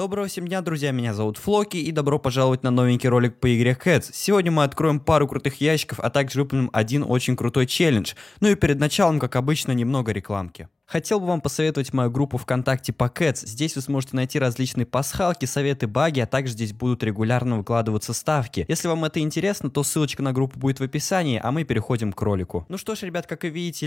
Доброго всем дня, друзья, меня зовут Флоки, и добро пожаловать на новенький ролик по игре Cats. Сегодня мы откроем пару крутых ящиков, а также выполним один очень крутой челлендж. Ну и перед началом, как обычно, немного рекламки. Хотел бы вам посоветовать мою группу ВКонтакте Cats. Здесь вы сможете найти различные пасхалки, советы, баги, а также здесь будут регулярно выкладываться ставки. Если вам это интересно, то ссылочка на группу будет в описании, а мы переходим к ролику. Ну что ж, ребят, как и видите,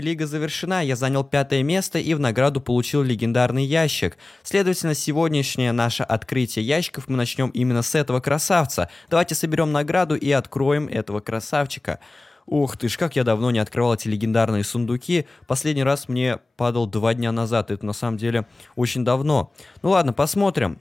лига завершена, я занял пятое место и в награду получил легендарный ящик. Следовательно, сегодняшнее наше открытие ящиков мы начнем именно с этого красавца. Давайте соберем награду и откроем этого красавчика. Ух ты ж, как я давно не открывал эти легендарные сундуки. Последний раз мне падал два дня назад. Это на самом деле очень давно. Ну ладно, посмотрим.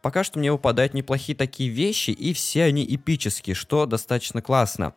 Пока что мне выпадают неплохие такие вещи, и все они эпические, что достаточно классно.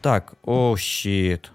Так, о, щит.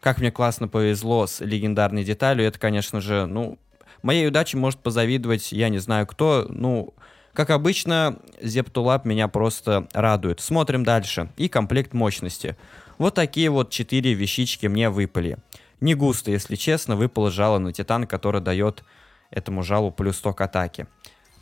Как мне классно повезло с легендарной деталью. Это, конечно же, ну, моей удаче может позавидовать, я не знаю кто. Ну, как обычно, Зептулап меня просто радует. Смотрим дальше. И комплект мощности. Вот такие вот четыре вещички мне выпали. Не густо, если честно, выпало жало на титан, который дает этому жалу плюс 100 к атаке.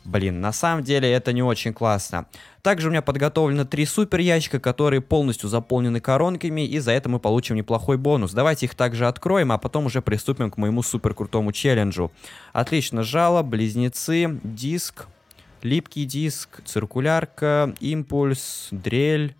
Блин, на самом деле это не очень классно. Также у меня подготовлено три супер ящика, которые полностью заполнены коронками, и за это мы получим неплохой бонус. Давайте их также откроем, а потом уже приступим к моему супер крутому челленджу. Отлично, жало, близнецы, диск, липкий диск, циркулярка, импульс, дрель.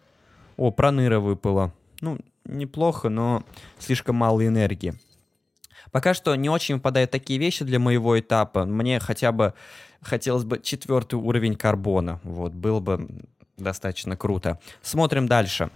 О, проныра выпала ну, неплохо, но слишком мало энергии. Пока что не очень выпадают такие вещи для моего этапа. Мне хотя бы хотелось бы четвертый уровень карбона. Вот, было бы достаточно круто. Смотрим дальше.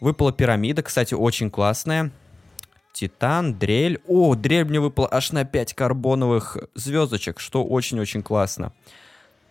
Выпала пирамида, кстати, очень классная. Титан, дрель. О, дрель мне выпала аж на 5 карбоновых звездочек, что очень-очень классно.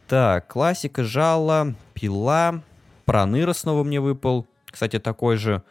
Так, классика, жало, пила. Проныра снова мне выпал. Кстати, такой же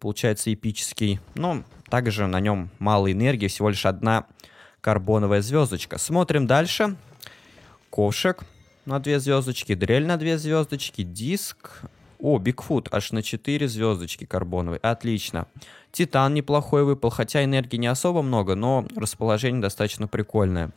получается эпический. Но также на нем мало энергии, всего лишь одна карбоновая звездочка. Смотрим дальше. Ковшик на две звездочки, дрель на две звездочки, диск. О, Бигфут аж на 4 звездочки карбоновой. Отлично. Титан неплохой выпал, хотя энергии не особо много, но расположение достаточно прикольное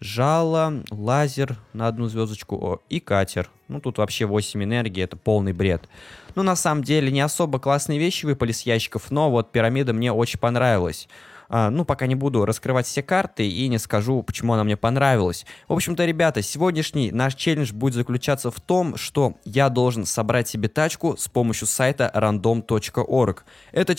жало, лазер на одну звездочку о, и катер. Ну, тут вообще 8 энергии, это полный бред. Ну, на самом деле, не особо классные вещи выпали с ящиков, но вот пирамида мне очень понравилась. А, ну, пока не буду раскрывать все карты и не скажу, почему она мне понравилась. В общем-то, ребята, сегодняшний наш челлендж будет заключаться в том, что я должен собрать себе тачку с помощью сайта random.org. Этот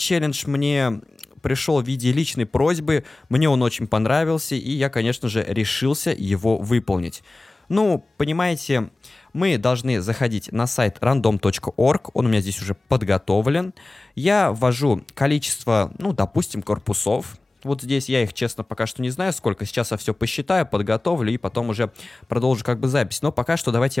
челлендж мне пришел в виде личной просьбы, мне он очень понравился, и я, конечно же, решился его выполнить. Ну, понимаете, мы должны заходить на сайт random.org, он у меня здесь уже подготовлен. Я ввожу количество, ну, допустим, корпусов, вот здесь я их, честно, пока что не знаю, сколько. Сейчас я все посчитаю, подготовлю и потом уже продолжу как бы запись. Но пока что давайте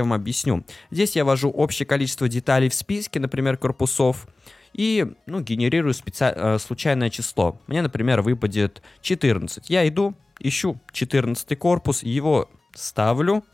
я вам объясню. Здесь я ввожу общее количество деталей в списке, например, корпусов и ну, генерирую специ... Э, случайное число. Мне, например, выпадет 14. Я иду, ищу 14 корпус, его ставлю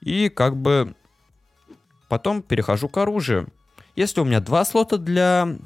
и как бы потом перехожу к оружию. Если у меня два слота для,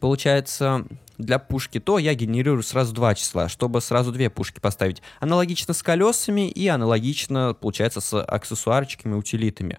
получается, для пушки, то я генерирую сразу два числа, чтобы сразу две пушки поставить. Аналогично с колесами и аналогично, получается, с аксессуарчиками, утилитами.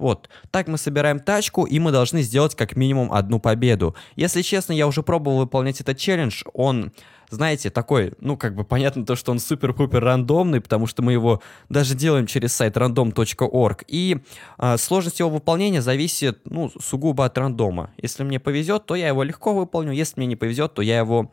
Вот, так мы собираем тачку, и мы должны сделать как минимум одну победу. Если честно, я уже пробовал выполнять этот челлендж, он знаете, такой, ну, как бы понятно то, что он супер-пупер рандомный, потому что мы его даже делаем через сайт random.org. И э, сложность его выполнения зависит, ну, сугубо от рандома. Если мне повезет, то я его легко выполню, если мне не повезет, то я его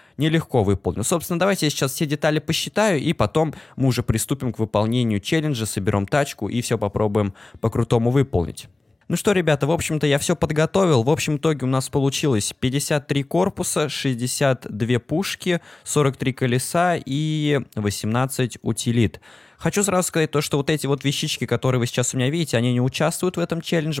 нелегко выполню. Собственно, давайте я сейчас все детали посчитаю, и потом мы уже приступим к выполнению челленджа, соберем тачку и все попробуем по-крутому выполнить. Ну что, ребята, в общем-то, я все подготовил. В общем итоге у нас получилось 53 корпуса, 62 пушки, 43 колеса и 18 утилит. Хочу сразу сказать то, что вот эти вот вещички, которые вы сейчас у меня видите, они не участвуют в этом челлендже,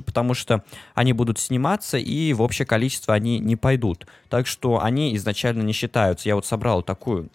потому что они будут сниматься, и в общее количество они не пойдут. Так что они изначально не считаются. Я вот собрал такую,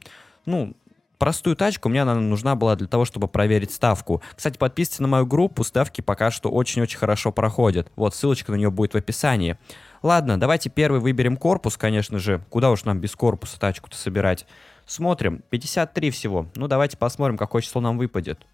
ну, простую тачку, мне она нужна была для того, чтобы проверить ставку. Кстати, подписывайтесь на мою группу, ставки пока что очень-очень хорошо проходят. Вот, ссылочка на нее будет в описании. Ладно, давайте первый выберем корпус, конечно же. Куда уж нам без корпуса тачку-то собирать? Смотрим, 53 всего. Ну, давайте посмотрим, какое число нам выпадет.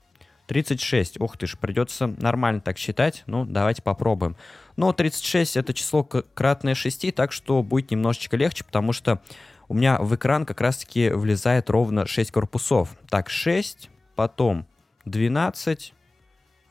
36. Ух ты ж, придется нормально так считать. Ну, давайте попробуем. Но 36 это число кратное 6, так что будет немножечко легче, потому что у меня в экран как раз-таки влезает ровно 6 корпусов. Так, 6, потом 12,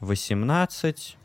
18,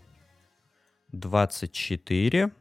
24,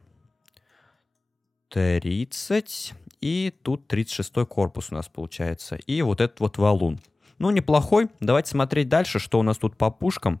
30, и тут 36 корпус у нас получается. И вот этот вот валун. Ну, неплохой. Давайте смотреть дальше, что у нас тут по пушкам.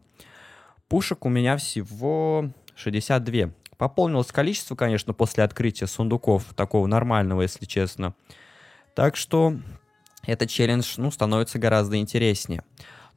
Пушек у меня всего 62. Пополнилось количество, конечно, после открытия сундуков, такого нормального, если честно. Так что этот челлендж, ну, становится гораздо интереснее.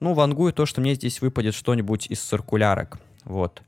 Ну, вангую то, что мне здесь выпадет что-нибудь из циркулярок. Вот.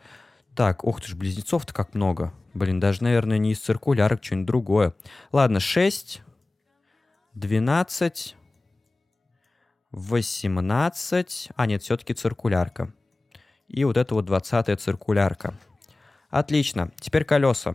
Так, ух ты ж, близнецов-то как много. Блин, даже, наверное, не из циркулярок, что-нибудь другое. Ладно, 6, 12, 18. А, нет, все-таки циркулярка. И вот это вот 20 циркулярка. Отлично. Теперь колеса.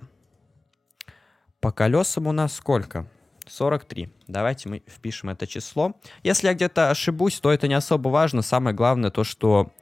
По колесам у нас сколько? 43. Давайте мы впишем это число. Если я где-то ошибусь, то это не особо важно. Самое главное то, что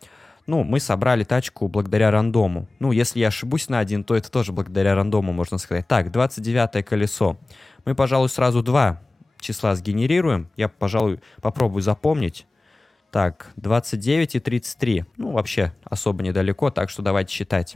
ну, мы собрали тачку благодаря рандому. Ну, если я ошибусь на один, то это тоже благодаря рандому, можно сказать. Так, 29 колесо. Мы, пожалуй, сразу два числа сгенерируем. Я, пожалуй, попробую запомнить. Так, 29 и 33. Ну, вообще особо недалеко, так что давайте считать.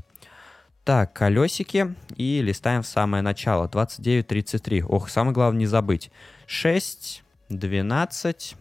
Так, колесики и листаем в самое начало. 29, 33. Ох, самое главное не забыть. 6, 12,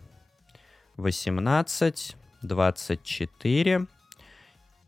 18, 24,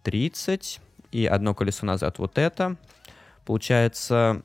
30 и одно колесо назад вот это. Получается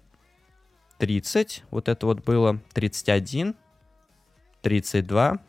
30, вот это вот было 31, 32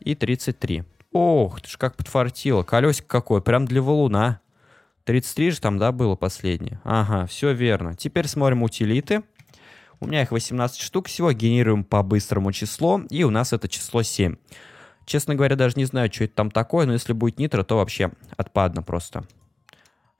и 33. Ох, ты ж как подфартило. Колесико какое, прям для валуна. 33 же там, да, было последнее? Ага, все верно. Теперь смотрим утилиты. У меня их 18 штук всего, генерируем по быстрому число, и у нас это число 7. Честно говоря, даже не знаю, что это там такое, но если будет нитро, то вообще отпадно просто.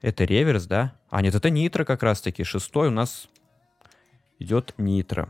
Это реверс, да? А, нет, это нитро как раз-таки. Шестой у нас идет нитро.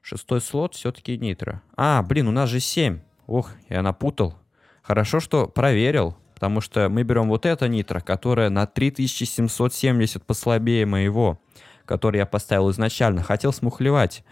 Шестой слот все-таки нитро. А, блин, у нас же 7. Ох, я напутал. Хорошо, что проверил, потому что мы берем вот это нитро, которое на 3770 послабее моего, который я поставил изначально. Хотел смухлевать.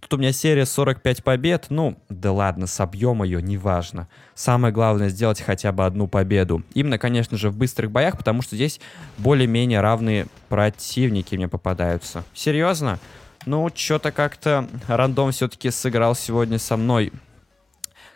Тут у меня серия 45 побед. Ну, да ладно, собьем ее, неважно. Самое главное сделать хотя бы одну победу. Именно, конечно же, в быстрых боях, потому что здесь более-менее равные противники мне попадаются. Серьезно? Ну, что-то как-то рандом все-таки сыграл сегодня со мной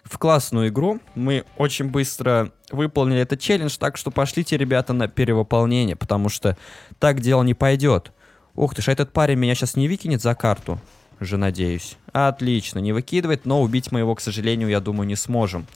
в классную игру. Мы очень быстро выполнили этот челлендж, так что пошлите, ребята, на перевыполнение, потому что так дело не пойдет. Ух ты ж, а этот парень меня сейчас не выкинет за карту же надеюсь. Отлично, не выкидывает, но убить мы его, к сожалению, я думаю, не сможем.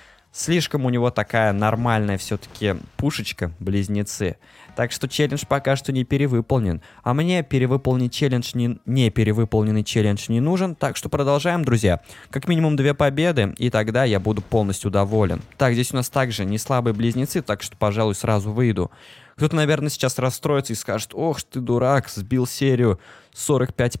Слишком у него такая нормальная все-таки пушечка, близнецы. Так что челлендж пока что не перевыполнен. А мне перевыполнить челлендж не, не перевыполненный челлендж не нужен. Так что продолжаем, друзья. Как минимум две победы, и тогда я буду полностью доволен. Так, здесь у нас также не слабые близнецы, так что, пожалуй, сразу выйду. Кто-то, наверное, сейчас расстроится и скажет, ох ты дурак, сбил серию 45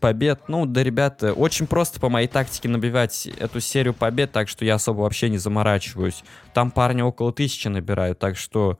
побед. Ну, да, ребята, очень просто по моей тактике набивать эту серию побед, так что я особо вообще не заморачиваюсь. Там парни около тысячи набирают, так что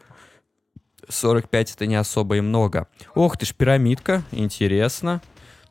45 это не особо и много. Ох ты ж, пирамидка, интересно.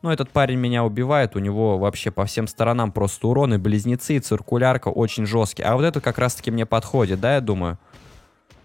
Ну, этот парень меня убивает, у него вообще по всем сторонам просто уроны, близнецы, циркулярка очень жесткие. А вот это как раз-таки мне подходит, да, я думаю?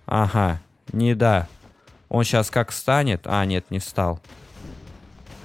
Ага, не да. Он сейчас как встанет? А, нет, не встал.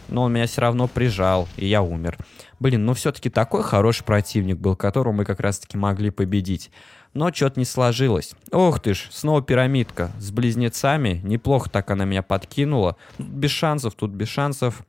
Но он меня все равно прижал, и я умер. Блин, ну все-таки такой хороший противник был, которого мы как раз-таки могли победить. Но что-то не сложилось. Ох ты ж, снова пирамидка с близнецами. Неплохо так она меня подкинула. Без шансов, тут без шансов.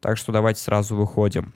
Так что давайте сразу выходим.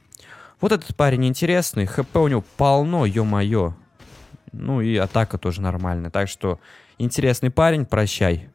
Вот этот парень интересный. ХП у него полно, ё-моё. Ну и атака тоже нормальная. Так что интересный парень, прощай.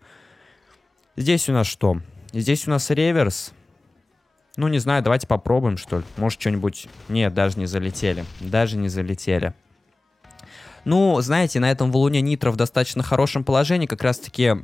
Здесь у нас что? Здесь у нас реверс. Ну, не знаю, давайте попробуем, что ли. Может, что-нибудь... Нет, даже не залетели. Даже не залетели. Ну, знаете, на этом валуне Нитро в достаточно хорошем положении. Как раз-таки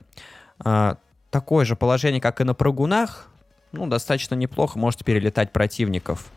э, такое же положение, как и на прыгунах. Ну, достаточно неплохо. Можете перелетать противников.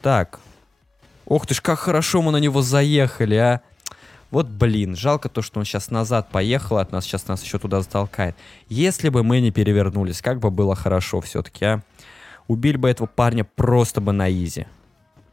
Так. Ух ты ж, как хорошо мы на него заехали, а. Вот блин, жалко то, что он сейчас назад поехал от нас, сейчас нас еще туда затолкает. Если бы мы не перевернулись, как бы было хорошо все-таки, а? Убили бы этого парня просто бы на изи.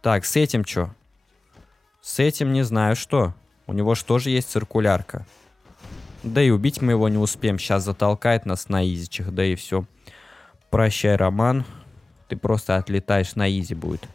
Так, с этим что? С этим не знаю что. У него же тоже есть циркулярка. Да и убить мы его не успеем. Сейчас затолкает нас на изичах, да и все. Прощай, Роман. Ты просто отлетаешь на изи будет.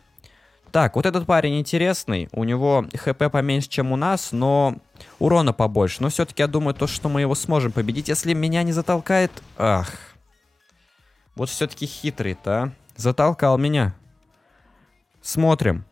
Так, вот этот парень интересный. У него хп поменьше, чем у нас, но урона побольше. Но все-таки я думаю, то, что мы его сможем победить, если меня не затолкает... Ах. Вот все-таки хитрый-то, а. Затолкал меня. Смотрим.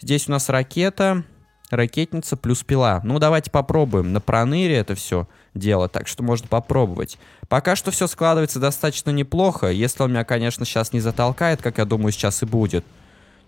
Здесь у нас ракета, ракетница плюс пила. Ну, давайте попробуем. На проныре это все дело, так что можно попробовать. Пока что все складывается достаточно неплохо. Если он меня, конечно, сейчас не затолкает, как я думаю, сейчас и будет,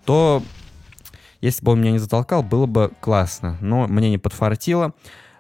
то если бы он меня не затолкал, было бы классно. Но мне не подфартило.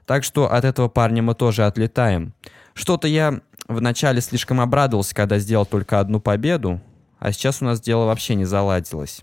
Так что от этого парня мы тоже отлетаем. Что-то я вначале слишком обрадовался, когда сделал только одну победу. А сейчас у нас дело вообще не заладилось.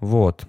Вот.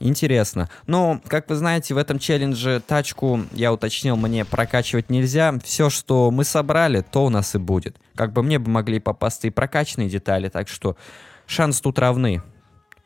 Интересно. Но, как вы знаете, в этом челлендже тачку, я уточнил, мне прокачивать нельзя. Все, что мы собрали, то у нас и будет. Как бы мне бы могли попасться и прокачанные детали, так что шанс тут равны.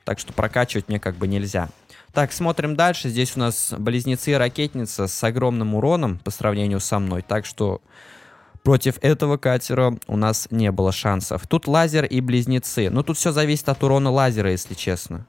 Так что прокачивать мне как бы нельзя. Так, смотрим дальше. Здесь у нас близнецы и ракетница с огромным уроном по сравнению со мной. Так что против этого катера у нас не было шансов. Тут лазер и близнецы. Но тут все зависит от урона лазера, если честно.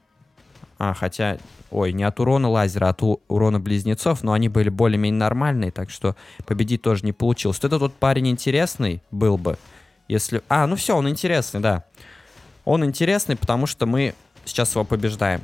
А, хотя... Ой, не от урона лазера, а от урона близнецов, но они были более-менее нормальные, так что победить тоже не получилось. Вот этот вот парень интересный был бы, если... А, ну все, он интересный, да. Он интересный, потому что мы сейчас его побеждаем.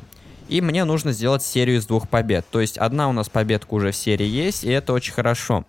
И мне нужно сделать серию из двух побед. То есть одна у нас победка уже в серии есть, и это очень хорошо.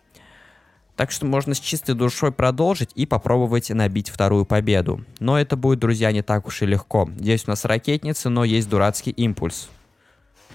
Так что можно с чистой душой продолжить и попробовать набить вторую победу. Но это будет, друзья, не так уж и легко. Здесь у нас ракетница, но есть дурацкий импульс.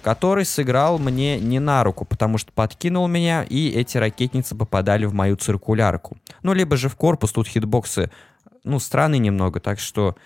Который сыграл мне не на руку, потому что подкинул меня, и эти ракетницы попадали в мою циркулярку. Ну, либо же в корпус, тут хитбоксы, ну, странные немного, так что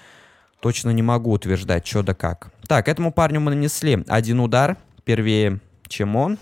точно не могу утверждать, что да как. Так, этому парню мы нанесли один удар, первее, чем он.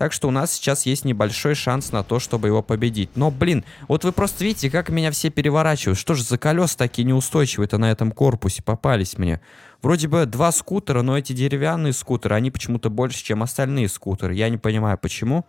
Так что у нас сейчас есть небольшой шанс на то, чтобы его победить. Но, блин, вот вы просто видите, как меня все переворачивают. Что же за колеса такие неустойчивые-то на этом корпусе попались мне? Вроде бы два скутера, но эти деревянные скутеры, они почему-то больше, чем остальные скутеры. Я не понимаю, почему.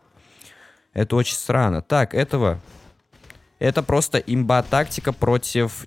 Это очень странно. Так, этого... Это просто имба-тактика против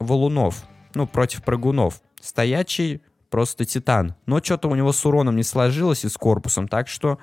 валунов. Ну, против прыгунов. Стоячий просто титан. Но что-то у него с уроном не сложилось и с корпусом, так что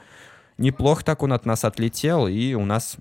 неплохо так он от нас отлетел, и у нас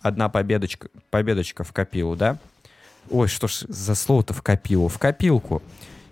одна победочка, победочка в копилу, да? Ой, что ж за слово-то в копилу? В копилку.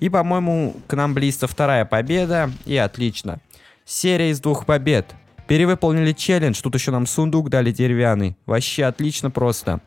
И, по-моему, к нам близится вторая победа, и отлично. Серия из двух побед. Перевыполнили челлендж, тут еще нам сундук дали деревянный. Вообще отлично просто.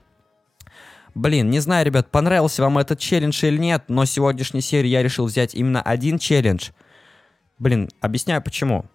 Блин, не знаю, ребят, понравился вам этот челлендж или нет, но сегодняшней серии я решил взять именно один челлендж. Блин, объясняю почему.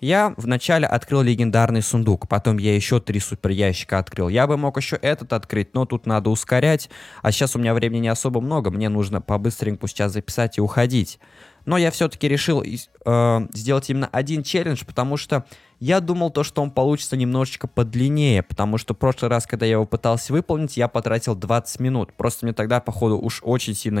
Я вначале открыл легендарный сундук, потом я еще три супер ящика открыл. Я бы мог еще этот открыть, но тут надо ускорять. А сейчас у меня времени не особо много, мне нужно по-быстреньку сейчас записать и уходить. Но я все-таки решил э, сделать именно один челлендж, потому что я думал то, что он получится немножечко подлиннее, потому что в прошлый раз, когда я его пытался выполнить, я потратил 20 минут. Просто мне тогда, походу, уж очень сильно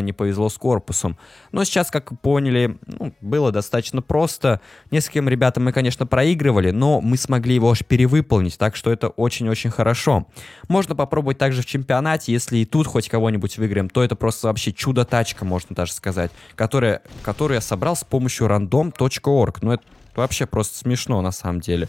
не повезло с корпусом. Но сейчас, как поняли, ну, было достаточно просто. Нескольким ребятам мы, конечно, проигрывали, но мы смогли его аж перевыполнить, так что это очень-очень хорошо. Можно попробовать также в чемпионате, если и тут хоть кого-нибудь выиграем, то это просто вообще чудо-тачка, можно даже сказать, которая, которую я собрал с помощью random.org. Ну, это Вообще просто смешно на самом деле.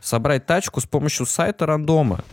Собрать тачку с помощью сайта рандома.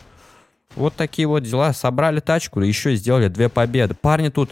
Вот такие вот дела. Собрали тачку, еще и сделали две победы. Парни тут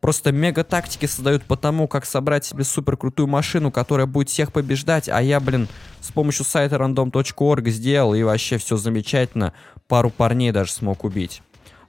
просто мега тактики создают по тому, как собрать себе супер крутую машину, которая будет всех побеждать. А я, блин, с помощью сайта random.org сделал, и вообще все замечательно. Пару парней даже смог убить.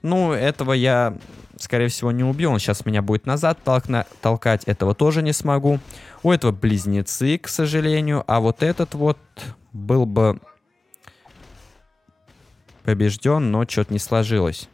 Ну, этого я, скорее всего, не убил. Он сейчас меня будет назад толкна толкать. Этого тоже не смогу. У этого близнецы, к сожалению. А вот этот вот был бы побежден, но что-то не сложилось.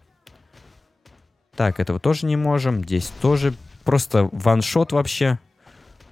Так, этого тоже не можем. Здесь тоже просто ваншот вообще.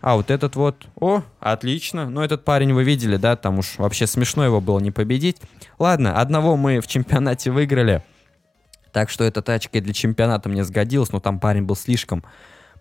А, вот этот вот. О, отлично. Ну, этот парень вы видели, да? Там уж вообще смешно его было не победить. Ладно, одного мы в чемпионате выиграли. Так что эта тачка для чемпионата мне сгодилась, но там парень был слишком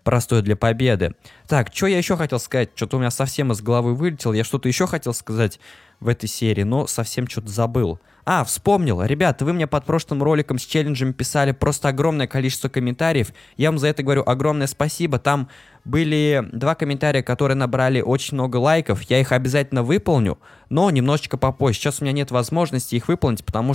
простой для победы. Так, что я еще хотел сказать? Что-то у меня совсем из головы вылетело. Я что-то еще хотел сказать в этой серии, но совсем что-то забыл. А, вспомнил. Ребята, вы мне под прошлым роликом с челленджем писали просто огромное количество комментариев. Я вам за это говорю огромное спасибо. Там были два комментария, которые набрали очень много лайков. Я их обязательно выполню, но немножечко попозже. Сейчас у меня нет возможности их выполнить, потому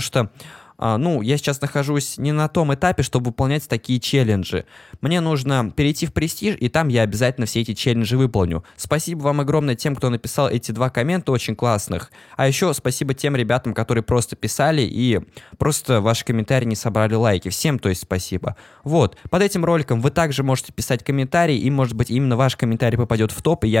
что ну, я сейчас нахожусь не на том этапе, чтобы выполнять такие челленджи. Мне нужно перейти в престиж, и там я обязательно все эти челленджи выполню. Спасибо вам огромное тем, кто написал эти два коммента очень классных. А еще спасибо тем ребятам, которые просто писали и просто ваши комментарии не собрали лайки. Всем, то есть, спасибо. Вот, под этим роликом вы также можете писать комментарии, и, может быть, именно ваш комментарий попадет в топ, и я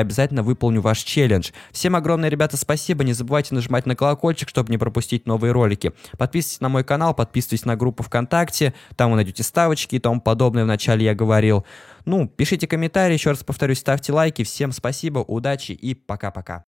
обязательно выполню ваш челлендж. Всем огромное, ребята, спасибо. Не забывайте нажимать на колокольчик, чтобы не пропустить новые ролики. Подписывайтесь на мой канал, подписывайтесь на группу ВКонтакте, там вы найдете ставочки и тому подобное, вначале я говорил. Ну, пишите комментарии, еще раз повторюсь, ставьте лайки, всем спасибо, удачи и пока-пока.